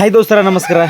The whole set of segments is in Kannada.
ಹಾಯ್ ದೋಸ್ತರ ನಮಸ್ಕಾರ.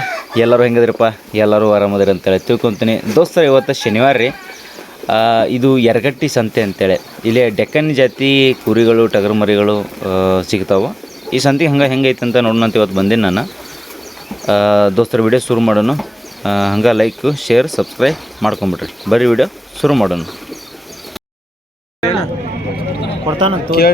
ಎಲ್ಲರೂ ಹೆಂಗದ್ರಪ್ಪ? ಎಲ್ಲರೂ ಆರಾಮದಿರಿ ಅಂತೇಳಿ ತಿಳ್ಕೊತೀನಿ. ದೋಸ್ತರ ಇವತ್ತು ಶನಿವಾರ ರೀ. ಇದು ಯರಗಟ್ಟಿ ಸಂತೆ ಅಂತೇಳಿ. ಇಲ್ಲಿ ಡೆಕ್ಕನ್ ಜಾತಿ ಕುರಿಗಳು ಟಗರು ಮರಿಗಳು ಸಿಗ್ತಾವೆ. ಈ ಸಂತೆ ಹಂಗೆ ಹೆಂಗೈತೆ ಅಂತ ನೋಡೋಣ ಅಂತ ಇವತ್ತು ಬಂದೀನಿ ನಾನು. ದೋಸ್ತರ ವಿಡಿಯೋ ಶುರು ಮಾಡೋಣ. ಹಂಗೆ ಲೈಕು ಶೇರ್ ಸಬ್ಸ್ಕ್ರೈಬ್ ಮಾಡ್ಕೊಂಬಿಡ್ರಿ. ಬರೀ ವಿಡಿಯೋ ಶುರು ಮಾಡೋಣ.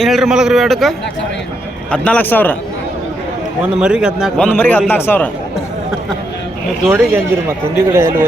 ಏನು ಹೇಳ್ರಿ ಮಲಗ್ರಿ ಎರಡಕ್ಕೆ ಹದಿನಾಲ್ಕು ಸಾವಿರ. ಒಂದು ಮರಿಗೆ ಹದಿನಾಲ್ಕು ಒಂದು ಮರಿಗೆ ಹದಿನಾಲ್ಕು ಸಾವಿರ. ಜೋಡಿಗೆ ಅಂದಿರಿ ಮತ್ತೆ? ಹಿಂದಿಗಡೆ ಎಲ್ಲಿ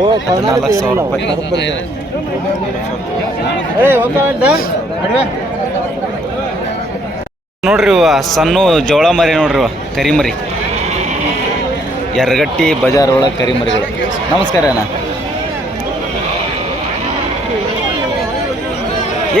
ಓ ಹದಿನಾಲ್ಕು ಸಾವಿರ ರೂಪಾಯಿ. ನೋಡ್ರಿ ಇವ ಸಣ್ಣ ಜೋಳ ಮರಿ ನೋಡ್ರಿ ಕರಿಮರಿ ಕರಿ ಮರಿ. ಯರಗಟ್ಟಿ ಬಜಾರ್ ಒಳಗೆ ಕರಿ ಮರಿಗಳು. ನಮಸ್ಕಾರ ಅಣ್ಣ.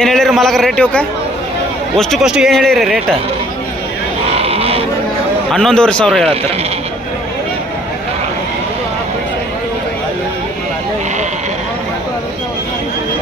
ಏನು ಹೇಳಿರಿ ಮಲಗ ರೇಟ್ ಇವಕ್ಕ? ಅಷ್ಟಕ್ಕಷ್ಟು ಏನು ಹೇಳಿರಿ ರೇಟ್ ಹನ್ನೊಂದುವರೆ ಸಾವಿರ ಹೇಳತ್ತರ.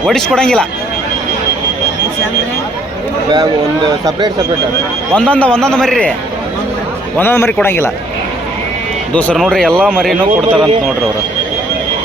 ಓಡಿಸ್ಕೊಡಂಗಿಲ್ಲ. ಒಂದು ಸಪ್ರೇಟ್ ಸಪ್ರೇಟ್ ಒಂದೊಂದು ಒಂದೊಂದು ಮರಿ ರೀ ಒಂದೊಂದು ಮರಿ ಕೊಡಂಗಿಲ್ಲ. ದೋಸರ್ ನೋಡ್ರಿ ಎಲ್ಲ ಮರಿನೂ ಕೊಡ್ತಾರಂತ ನೋಡ್ರಿ ಅವರು.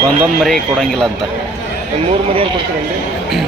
ಒಂದೊಂದು ಮರಿ ಕೊಡಂಗಿಲ್ಲ ಅಂತ. ಮೂರು ಮರಿ ಮರಿ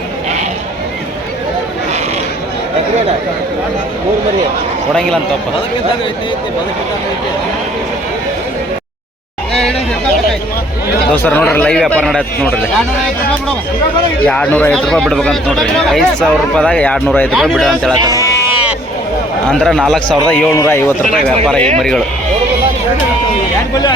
ಕೊಡಂಗಿಲ್ಲ ಅಂತ ದೋಸ್ತರ ನೋಡ್ರಿ ಲೈವ್ ವ್ಯಾಪಾರ ನಡೆಯತ್ತೆ ನೋಡ್ರಿ. ಎರಡು ನೂರ ಐವತ್ತು ರೂಪಾಯಿ ಬಿಡ್ಬೇಕಂತ ನೋಡ್ರಿ. ಐದು ಸಾವಿರ ರೂಪಾಯಿದಾಗ ಎರಡು ನೂರ ಐವತ್ತು ರೂಪಾಯಿ ಬಿಡ ಅಂತ ಹೇಳತ್ತ ಅಂದ್ರೆ ನಾಲ್ಕು ಸಾವಿರದ ಏಳ್ನೂರ ಐವತ್ತು ರೂಪಾಯಿ ವ್ಯಾಪಾರ ಈ ಮರಿಗಳು.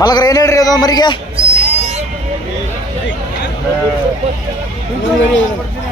ಮಲಗ್ರ ಏನು ಹೇಳ್ರಿ ಅದೊಂದು ಮರಿಗೆ?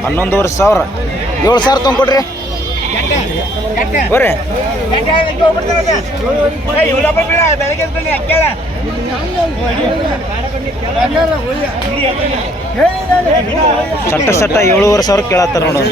ಹನ್ನೊಂದುವರೆ ಸಾವಿರ. ಏಳು ಸಾವಿರ ತೊಗೊಂಡ್ಕೊಡ್ರಿ. ಸಟ್ಟ ಸಟ್ಟ ಏಳುವರೆ ಸಾವಿರ ಕೇಳತ್ತಾರ ನೋಡು.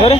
ಬರ್ರಿ.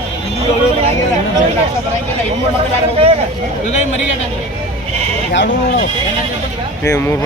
ಮೂರು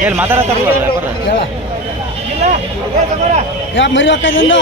ಎಲ್ಲಿ ಮಾತಾಡತ್ತಾರಲ್ಲ ಮರಿ ಹಾಕೋದ್ರಿಂದ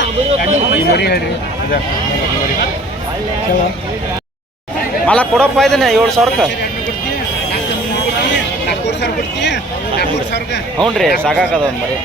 ಮಲ ಕೊಡಪ್ಪ ಇದನ್ನ ಏಳು ಸಾವಿರಕ್ಕೆ? ಹ್ಞೂ ರೀ ಒಂದು ಮರಿ.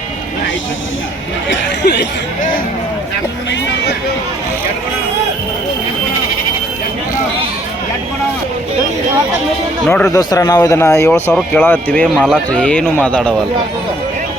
ನೋಡ್ರಿ ದೋಸ್ತರ, ನಾವು ಇದನ್ನ ಏಳು ಸಾವಿರ ಕೇಳತ್ತೀವಿ ಮಾಲಕ್ರು ಏನು ಮಾತಾಡವಲ್ಲ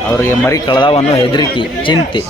ಅವ್ರಿಗೆ ಮರಿ ಕಳೆದವನ್ನು ಹೆದರಿಕೆ ಚಿಂತೆ.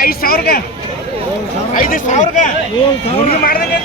ಐದು ಸಾವಿರಗ. ಐದು ಸಾವಿರಗ. ಹುಡುಗಿ ಮಾಡ್ದಂಗೆ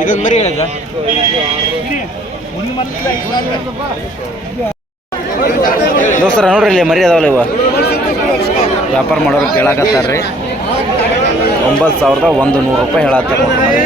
ಇದೊಂದು ಮರಿ ಹೇಳಿದ ದೋಸ್ತರ, ನೋಡ್ರಿ ಇಲ್ಲಿ ಮರಿ ಅದಾವಲ್ಲ ಇವ. ವ್ಯಾಪಾರ ಮಾಡೋರು ಕೇಳಾಕತ್ತಾರ್ರಿ. ಒಂಬತ್ತು ಸಾವಿರದ ಒಂದು ನೂರು ರೂಪಾಯಿ ಹೇಳತ್ತಾರ ನೋಡ್ರಿ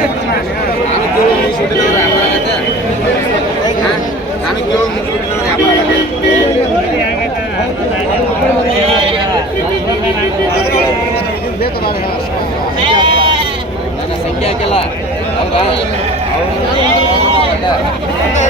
ಮರಿಗೆ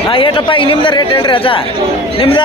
ಹಾಂ ಏಟಪ್ಪ ಈಗ ನಿಮ್ದು ರೇಟ್ ಹೇಳ್ರಿ ಅಜ್ಜ. ನಿಮ್ದ?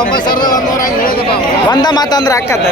ಒಂಬತ್ತು ಸಾವಿರದ ಒಂದು ಮಾತಂದ್ರೆ ಅಕ್ಕತ್ತ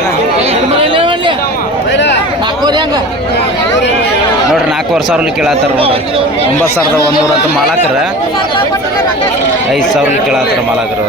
ನೋಡ್ರಿ ನಾಲ್ಕು ವರ್ಷ ಅವ್ರಲ್ಲಿ ಕೇಳತ್ತಾರ ನೋಡ್ರಿ. ಒಂಬತ್ತು ಸಾವಿರದ ಒಂದೂರ ಅಂತ ಮಾಲಾಕರ. ಐದು ಸಾವಿರ ಕೇಳತ್ತಾರ ಮಾಲಾಕರು.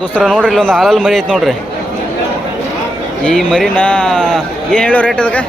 ದೋಸ್ತರ, ನೋಡ್ರಿ, ಇಲ್ಲಿ ಒಂದು ಹಾಲಲ್ಲಿ ಮರಿ ಐತೆ ನೋಡ್ರಿ. ಈ ಮರಿನ ಏನು ಹೇಳೋ ರೇಟ್ ಅದಕ್ಕೆ?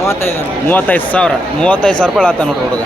ಮೂವತ್ತೈದು. ಮೂವತ್ತೈದು ಸಾವಿರ. ಮೂವತ್ತೈದು ಸಾವಿರ ರೂಪಾಯಿ ಆತ ನೋಡ್ರಿ ಹುಡುಗ.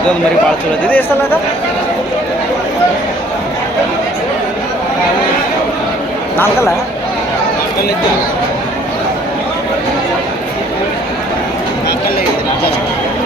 ಇದೊಂದು ಮರಿ ಭಾಳ ಚಲೋ ಇದೆ ಎಷ್ಟಲ್ಲ ಅದ? ನಾಲ್ಕಲ್ಲ?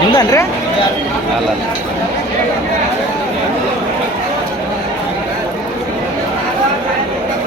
ನಿಮ್ದನ್ರೀ? ಅಲ್ಲ.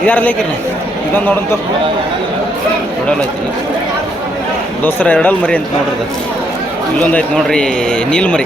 ಅಲ್ಲ ಇದಾರಲ್ಲ ಐಕ್ರಿ ಇದೊಂದು ನೋಡಂತ ಎರಡಲ್ ಐತಿ ದೋಸ್ತರ ಎರಡಲ್ ಮರಿ ಅಂತ ನೋಡ್ರಿ ಇಲ್ಲೊಂದು ಐತಿ ನೋಡ್ರಿ ನೀಲ್ ಮರಿ.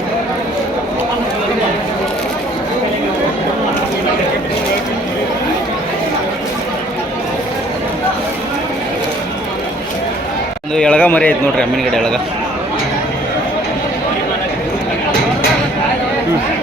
ಒಂದು ಎಳಗ ಮರಿ ಐತಿ ನೋಡ್ರಿ ಅಮ್ಮನಗಡೆ ಎಳಗ.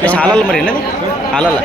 ಎಷ್ಟು ಹಾಲಲ್ಲ ಮರಿ ಏನದು ಹಾಲಲ್ಲ.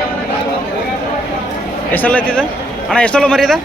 ಎಷ್ಟಲ್ಲ ಐತಿದ ಅಣ್ಣ ಎಷ್ಟಲ್ಲ ಮರಿ ಇದೆ?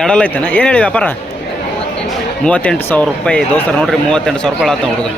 ಎರಡಲ್ಲ ಐತನ? ಏನು ಹೇಳಿ ವ್ಯಾಪಾರ? ಮೂವತ್ತೆಂಟು ಸಾವಿರ ರೂಪಾಯಿ. ದೋಸ್ತರ ನೋಡ್ರಿ ಮೂವತ್ತೆಂಟು ಸಾವಿರ ರೂಪಾಯಿ ಆತ ಹುಡುಗ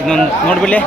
ಇನ್ನೊಂದು ನೋಡ್ಬಿಡ್ಲಿ.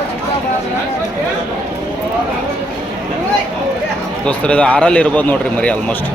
ದೋಸ್ತರು ಇದು ಆರಲ್ಲಿ ಇರ್ಬೋದು ನೋಡ್ರಿ ಮರಿ ಆಲ್ಮೋಸ್ಟ್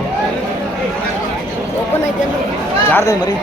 ಯಾರ್ದು ಮರಿ?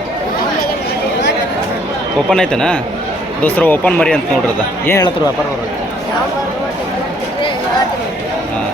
ಓಪನ್ ಆಯ್ತನಾ? ದೋಸ್ತರ ಓಪನ್ ಮರಿ ಅಂತ ನೋಡ್ರಿ ಅದ ಏನು ಹೇಳತ್ರು ವ್ಯಾಪಾರ ಅವರು ಹಾಂ.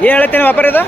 ಏನು ಹೇಳತ್ತೇನೆ ವ್ಯಾಪಾರ ಇದು?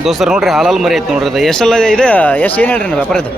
ದೋಸ್ತರು ನೋಡ್ರಿ ಹಾಲಲ್ಲಿ ಮರಿ ಐತೆ ನೋಡ್ರಿ ಅದು ಎಷ್ಟೆಲ್ಲ ಇದು? ಎಷ್ಟು ಏನು ಹೇಳ್ರಿ ನೀವು ವ್ಯಾಪಾರ ಇದು?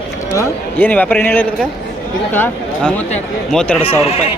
ಏನು ವ್ಯಾಪಾರ ಏನು ಹೇಳಿರಿ ಅದಕ್ಕೆ ಇದಕ್ಕೆ. ಮೂವತ್ತೆರಡು. ಮೂವತ್ತೆರಡು ಸಾವಿರ ರೂಪಾಯಿ.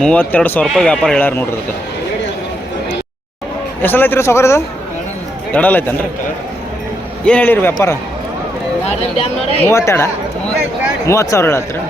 ಮೂವತ್ತೆರಡು ಸಾವಿರ ರೂಪಾಯಿ ವ್ಯಾಪಾರ ಹೇಳ್ಯಾರ ನೋಡ್ರಿ ಅದಕ್ಕೆ ಎಷ್ಟಲ್ಲ ಐತ್ರಿ ಸೊಗರ್ ಇದು? ಎರಡಲ್ಲ ಐತೇನ್ರಿ? ಏನು ಹೇಳಿರಿ ವ್ಯಾಪಾರ? ಮೂವತ್ತೆರಡ? ಮೂವತ್ತು ಸಾವಿರ ಹೇಳತ್ರಿ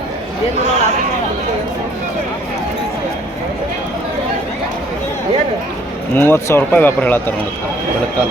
ಮೂವತ್ತು ಸಾವಿರ ರೂಪಾಯಿ ವ್ಯಾಪಾರ ಹೇಳತ್ತಾರ ನೋಡಿ. ಬೆಳಕಾಲ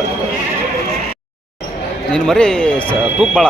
ನೀನು ಮರಿ ಸ ತೂಕ ಭಾಳ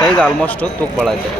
ಸೈಜ್ ಆಲ್ಮೋಸ್ಟ್ ತೂಕ ಭಾಳ ಐತೆ.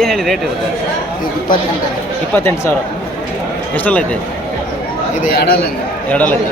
ಏನು ಹೇಳಿ ರೇಟ್ ಇರುತ್ತೆ? ಇಪ್ಪತ್ತೆಂಟು. ಇಪ್ಪತ್ತೆಂಟು ಸಾವಿರ. ಎಷ್ಟೆಲ್ಲ ಐತೆ? ಇದು ಎರಡಲ್ಲ. ಎರಡಲ್ಲ ಐತೆ.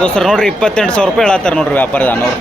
ದೋಸ್ತರ ನೋಡ್ರಿ ಇಪ್ಪತ್ತೆಂಟು ಸಾವಿರ ರೂಪಾಯಿ ಹೇಳತ್ತಾರ ನೋಡ್ರಿ ವ್ಯಾಪಾರದ ಅನ್ನೋರು.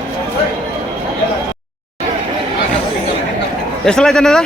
ಎಷ್ಟಲ್ಲ ಐತೆ ಅನ್ನೋದ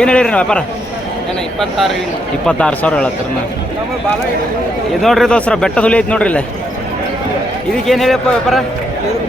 ಏನು ಹೇಳಿರಿ ನೀವು ವ್ಯಾಪಾರ? ಇಪ್ಪತ್ತಾರು ಸಾವಿರ ಹೇಳತ್ತಾರ ಇದು ನೋಡ್ರಿ ದೋಸ್ತರ ಬೆಟ್ಟ ಹುಲಿ ಐತಿ ನೋಡ್ರಿ ಇಲ್ಲೇ. ಇದಕ್ಕೆ ಏನು ಹೇಳಿಯಪ್ಪ ವ್ಯಾಪಾರ?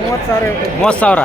ಮೂವತ್ತು ಸಾವಿರ. ಮೂವತ್ತು ಸಾವಿರ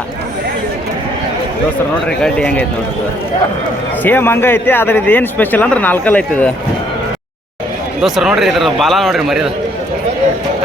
ದೋಸ್ರ ನೋಡ್ರಿ ಗಡ್ಡಿ ಹೆಂಗೈತೆ ನೋಡ್ರಿ ಸೇಮ್ ಹಂಗೈತಿ ಆದ್ರೆ ಇದು ಏನು ಸ್ಪೆಷಲ್ ಅಂದ್ರೆ ನಾಲ್ಕಲ್ಲ ಐತಿ ಇದು. ದೋಸ್ತರ ನೋಡ್ರಿ ಇದ್ರ ಬಾಲ ನೋಡ್ರಿ ಮರಿದ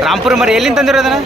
ರಾಮ್ಪುರ ಮರಿ ಎಲ್ಲಿಂದ ತಂದಿರೋ ಅದನ್ನ?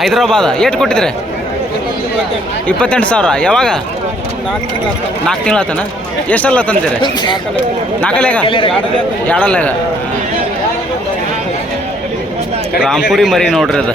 ಹೈದರಾಬಾದ್. ಏಟ್ ಕೊಟ್ಟಿದ್ರೆ? ಇಪ್ಪತ್ತೆಂಟು ಸಾವಿರ. ಯಾವಾಗ? ನಾಲ್ಕು ತಿಂಗಳು ಆತನ? ಎಷ್ಟಲ್ಲ ತಂದಿರಿ? ನಾಲ್ಕಲ್ಯಾಗ ಎರಡಲ್ಲಾಗ. ರಾಮ್ಪುರಿ ಮರಿ ನೋಡ್ರಿ ಅದು.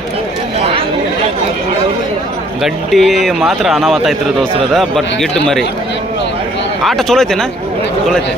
ಗಡ್ಡಿ ಮಾತ್ರ ಅನಾಹುತ ಐತ್ರಿ ದೋಸ್ರದ ಬಟ್ ಗಿಡ್ಡ ಮರಿ. ಆಟ ಚಲೋ ಐತೆನ? ಚಲೋ ಐತೆ.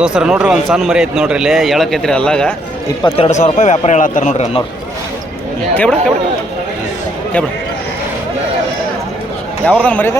ದೋಸ್ತರ ನೋಡ್ರಿ, ಒಂದು ಸಣ್ಣ ಮರಿ ಐತೆ ನೋಡ್ರಿ ಇಲ್ಲಿ ಹೇಳಕೈತ್ರಿ ಅಲ್ಲಾಗ. ಇಪ್ಪತ್ತೆರಡು ಸಾವಿರ ರೂಪಾಯಿ ವ್ಯಾಪಾರ ಹೇಳತ್ತಾರ ನೋಡ್ರಿ ಅನ್ನೋರು ಕೇಬಿಡ ಕೇಬಿಡ ಕೇಬಿಡ ಯಾವ್ದಾನ ಮರಿ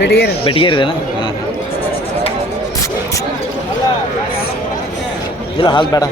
ಬಿಡಿಗೇರಿ ಬೆಟ್ಟಿಗೇರಿದೇನ? ಹಾಂ ಇಲ್ಲ, ಹಾಲು ಬೇಡ.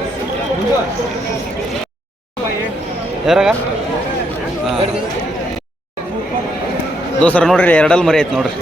ಯಾರಾಗ ಹಾಂ. ದೋಸ್ರ ನೋಡ್ರಿ ಎರಡಲ್ಲಿ ಮರಿ ಐತೆ ನೋಡ್ರಿ.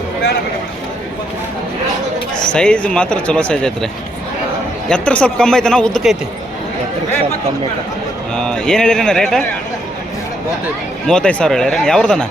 ಸೈಜ್ ಮಾತ್ರ ಚಲೋ ಸೈಜ್ ಐತ್ರಿ. ಎತ್ತರ ಸ್ವಲ್ಪ ಕಮ್ಮಿ ಐತೆ ನಾವು ಉದ್ದಕ್ಕೆ ಐತಿ. ಸ್ವಲ್ಪ ಕಮ್ಮಿ ಐತೆ. ಏನು ಹೇಳಿರಿ ರೇಟ ಮೂವತ್ತೈದು ಸಾವಿರ ಹೇಳಿರಿ ಯಾವ್ದನ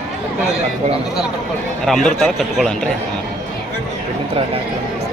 ರಾಮದುರ್ ತಾಲ ಕಟ್ಕೊಳ್ಳನ್ರಿ ಹಾಂ.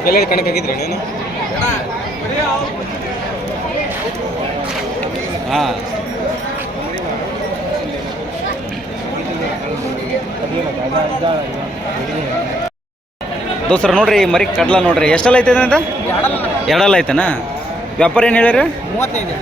ಎಲ್ಲೆಲ್ಲಿ ಕಣಕ್ಕೆ ಹಾಕಿದ್ರೆ ನೀನು? ಹಾಂ. ದೋಸ್ರ ನೋಡ್ರಿ ಮರಿ ಕಡ್ಲ ನೋಡ್ರಿ. ಎಷ್ಟೆಲ್ಲ ಐತೆ ಅಂತ ಎರಡಲ್ಲ ಐತನಾ ವ್ಯಾಪಾರ ಏನು ಹೇಳಿರಿ ಮೂವತ್ತೈದು.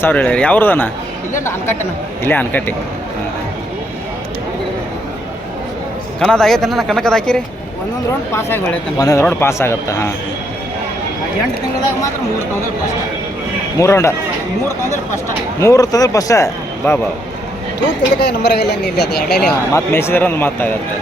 ಸಾವಿರ ಹೇಳಿರಿ ಯಾವ್ರದನ ಇಲ್ಲೇ ಇಲ್ಲೇ ಅನ್ಕಟ್ಟಿ. ಕನ್ನದ ಆಗೈತನ ಕಣಕದ ಹಾಕಿರಿ. ಒಂದೊಂದು ರೌಂಡ್ ಪಾಸ್ ಆಗಿ ಒಂದೊಂದು ರೌಂಡ್ ಪಾಸ್ ಆಗುತ್ತೆ? ಹಾಂ. ಎಂಟು ತಿಂಗಳದಾಗ ಮಾತ್ರ ಮೂರು ತೊಂದ್ರೆ ಫಸ್ಟ್ ಮೂರು ರೌಂಡ ಮೂರು ತೊಂದರೆ ಫಸ್ಟ್ ಮೂರು ತಂದ್ರೆ ಫಸ್ಟ ಬಾ ಬಾ. ತಿಳ್ಕ ನಂಬರ್ ಆಗಿಲ್ಲ ಎರಡೇ ಮತ್ತೆ ಮೇಯ್ಸಿದ್ರೆ ಒಂದು ಮಾತಾಗತ್ತೆ.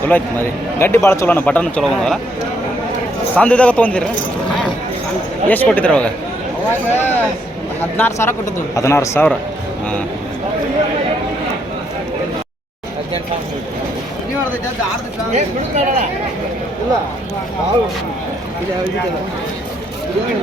ಚಲೋ ಐತೆ ಮರಿ. ಗಡ್ಡಿ ಭಾಳ ಚಲೋ ಬಟನ್ ಚಲೋ ಬಂದವಲ್ಲ ಸಂದಿದಾಗ ತೊಗೊಂದಿರಿ ಎಷ್ಟು ಕೊಟ್ಟಿದ್ರು ಅವಾಗ? ಹದಿನಾರು ಸಾವಿರ ಕೊಟ್ಟಿದ್ದು. ಹದಿನಾರು ಸಾವಿರ. ಹಾಂ.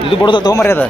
ಇದು ಬಿಡೋದು ತೊಗೊಂಬರಿ ಅದ.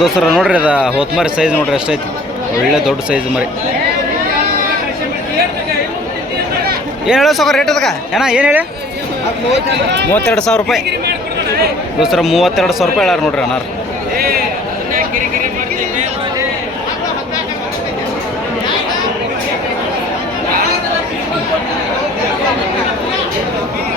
ದೋಸ್ತರ ನೋಡ್ರಿ ಅದ ಹೊತ್ತು ಮರಿ ಸೈಜ್ ನೋಡ್ರಿ ಅಷ್ಟೈತಿ ಒಳ್ಳೆ ದೊಡ್ಡ ಸೈಜ್ ಮರಿ. ಏನು ಹೇಳೋ ಸಾವಿರ ರೇಟ್ ಅದಕ್ಕೆ? ಏನ, ಏನು ಹೇಳಿ? ಮೂವತ್ತೆರಡು ಸಾವಿರ ರೂಪಾಯಿ. ದೋಸ್ತರ ಮೂವತ್ತೆರಡು ಸಾವಿರ ರೂಪಾಯಿ ಹೇಳಾರ ನೋಡ್ರಿ ಅಣ್ಣಾರ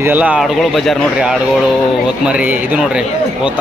ಇದೆಲ್ಲ ಆಡುಗಳು ಬಜಾರ್ ನೋಡ್ರಿ, ಆಡುಗಳು ಹೊತ್ಮರಿ ಇದು ನೋಡ್ರಿ, ಹೋತ.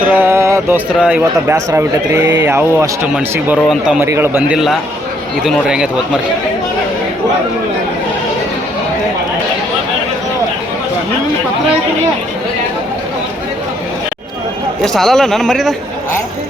ದೋಸ್ತರ ದೋಸ್ತರ, ಇವತ್ತು ಬೇಸರ ಆಗ್ಬಿಟ್ಟೈತ್ರಿ. ಯಾವ ಅಷ್ಟು ಮನ್ಸಿಗೆ ಬರುವಂಥ ಮರಿಗಳು ಬಂದಿಲ್ಲ. ಇದು ನೋಡ್ರಿ ಹೆಂಗೈತೆ ಹೊತ್ಮರಿ ಎಷ್ಟು ಹಾಲಲ್ಲ ನನ್ನ ಮರಿದ?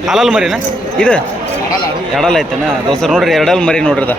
ಹಾಲಲ್ಲ ಮರಿನ? ಇದು? ಎರಡಲ್ಲ ಐತೆನ? ದೋಸ್ತರ, ನೋಡ್ರಿ ಎರಡಲ್ಲಿ ಮರಿ ನೋಡ್ರಿ ಅದ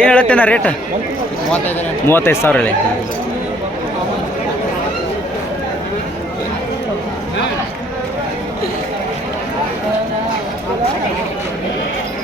ಏನು ಹೇಳತ್ತೇನ ರೇಟ್? ಮೂವತ್ತೈದು ಸಾವಿರ ಹೇಳಿ.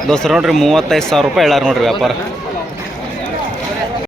ದೋಸ್ತರ ನೋಡ್ರಿ ಮೂವತ್ತೈದು ಸಾವಿರ ರೂಪಾಯಿ ಹೇಳಾರ ನೋಡ್ರಿ ವ್ಯಾಪಾರ.